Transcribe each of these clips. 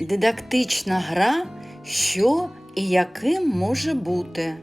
Дидактична гра, що і яким може бути.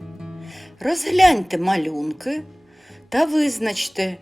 Розгляньте малюнки та визначте,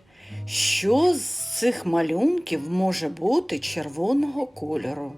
що з цих малюнків може бути червоного кольору.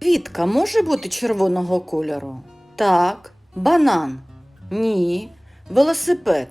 Квітка може бути червоного кольору? Так. Банан? Ні. Велосипед?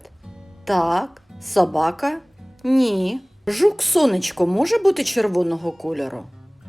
Так. Собака? Ні. Жук сонечко може бути червоного кольору?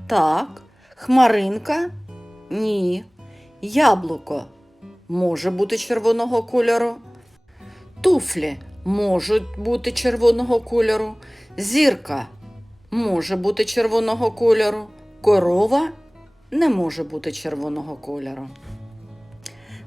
Так. Хмаринка? Ні. Яблуко може бути червоного кольору. Туфлі можуть бути червоного кольору. Зірка може бути червоного кольору. Корова не може бути червоного кольору.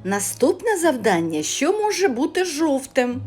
Наступне завдання, що може бути жовтим?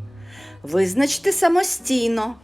Визначте самостійно.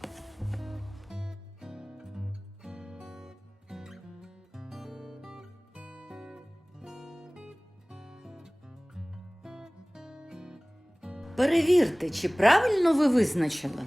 Перевірте, чи правильно ви визначили.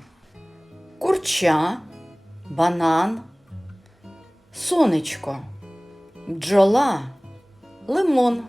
Курча, банан, сонечко, бджола, лимон.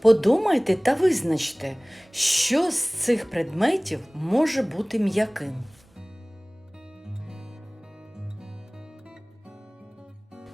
Подумайте та визначте, що з цих предметів може бути м'яким.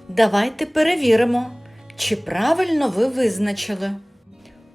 Давайте перевіримо, чи правильно ви визначили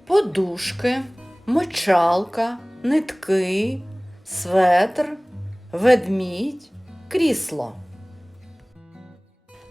подушки, мочалка, нитки, светр, ведмідь, крісло.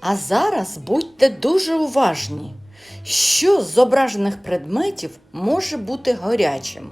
А зараз будьте дуже уважні, що з зображених предметів може бути гарячим.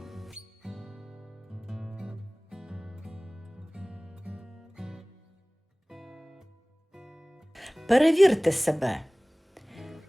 Перевірте себе.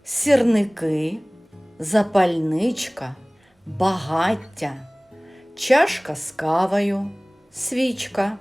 Сірники, запальничка, багаття, чашка з кавою, свічка.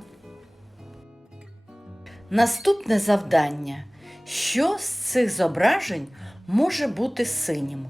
Наступне завдання. Що з цих зображень може бути синім?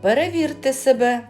Перевірте себе.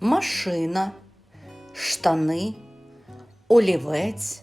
Машина, штани, олівець,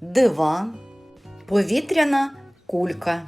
диван, повітряна кулька.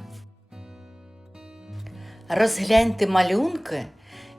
Розгляньте малюнки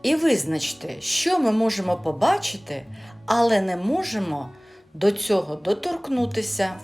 і визначте, що ми можемо побачити, але не можемо до цього доторкнутися.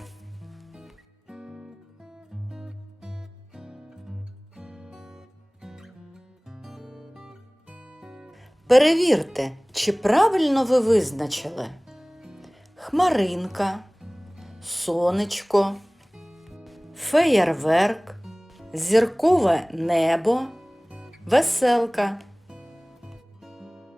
Перевірте, чи правильно ви визначили хмаринка, сонечко, феєрверк, зіркове небо, веселка.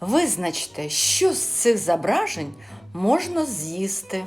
Визначте, що з цих зображень можна з'їсти.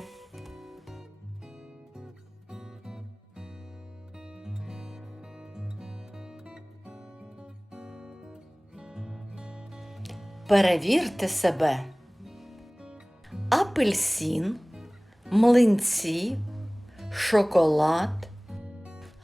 Перевірте себе. Апельсин, млинці, шоколад,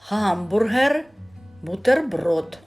гамбургер, бутерброд.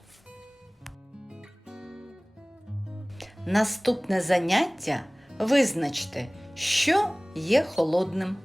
Наступне заняття визначте, що є холодним.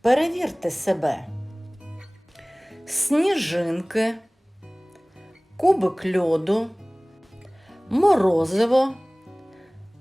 Перевірте себе. Сніжинки, кубик льоду, морозиво,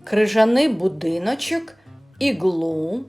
крижаний будиночок, іглу,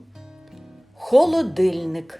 холодильник.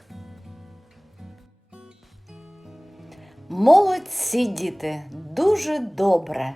Молодці діти, дуже добре.